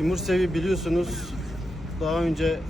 Timur Sevi biliyorsunuz daha önce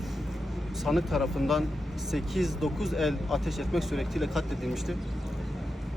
sanık tarafından 8-9 el ateş etmek suretiyle katledilmişti.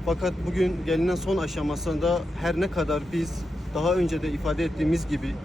Fakat bugün gelinen son aşamasında her ne kadar biz daha önce de ifade ettiğimiz gibi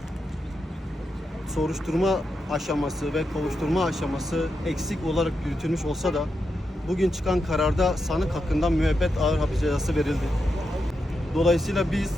soruşturma aşaması ve kovuşturma aşaması eksik olarak yürütülmüş olsa da bugün çıkan kararda sanık hakkında müebbet ağır hapis cezası verildi. Dolayısıyla biz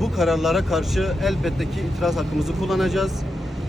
bu kararlara karşı elbette ki itiraz hakkımızı kullanacağız.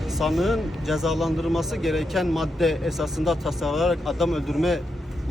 Sanığın cezalandırılması gereken madde esasında tasarlanarak adam öldürme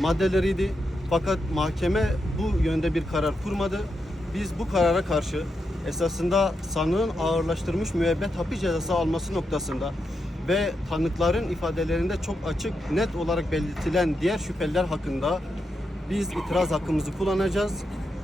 maddeleriydi. Fakat mahkeme bu yönde bir karar kurmadı. Biz bu karara karşı esasında sanığın ağırlaştırmış müebbet hapis cezası alması noktasında ve tanıkların ifadelerinde çok açık, net olarak belirtilen diğer şüpheliler hakkında biz itiraz hakkımızı kullanacağız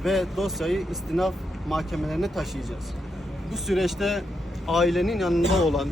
ve dosyayı istinaf mahkemelerine taşıyacağız. Bu süreçte ailenin yanında olan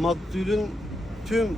maktulün tüm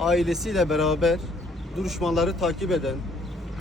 ailesiyle beraber duruşmaları takip eden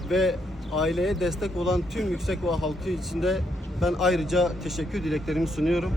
ve aileye destek olan tüm yüksek ve halkı içinde ben ayrıca teşekkür dileklerimi sunuyorum.